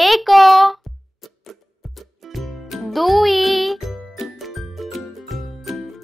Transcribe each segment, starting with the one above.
ଏକ ଦୁଇ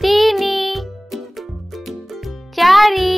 ତିନି ଚାରି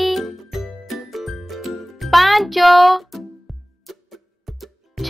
ପାଞ୍ଚ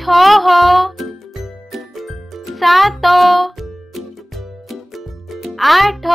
ଛଅ ସାତ ଆଠ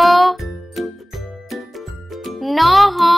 ନଅ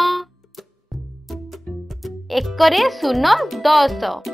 একরে শূন্য দশ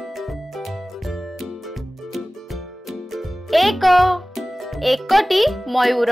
ଏକ একটি ময়ূর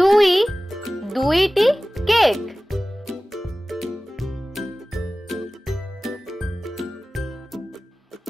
দুই দুইটি কেক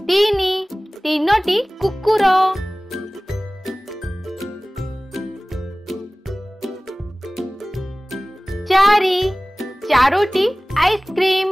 তিনি তিনটি কুকুর চারি চারোটি আইসক্রিম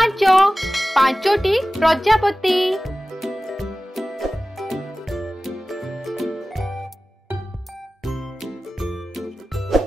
ପାଞ୍ଚ ପାଞ୍ଚଟି ପ୍ରଜାପତି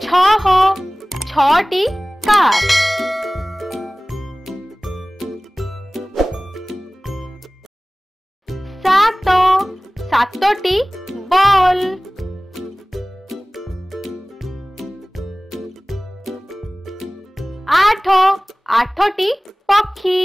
ଛଅ ଛଅଟି କାର୍ ସାତ ସାତଟି ବଲ୍ ଆଠ ଆଠଟି পকি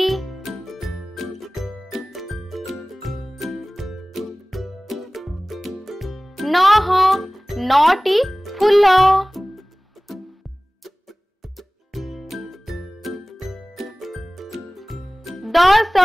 নহ 9 টি ফুল 10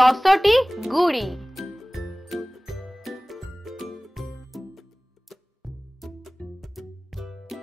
10 টি গুড়ি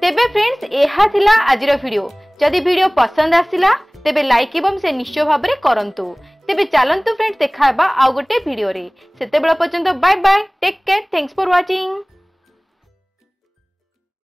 তেবে ফ্রেন্ডস এহা থিলা আজিৰ ভিডিও যদি ভিডিও পছন্দ আছিল তেবে লাইক এবং সে নিশ্চয় ভাবে করতু তেবে চালু ফ্রেন্ডস দেখা হওয়া আউ গোটে ভিডিওরে সেতবে পর্যন্ত bye bye take care thanks for watching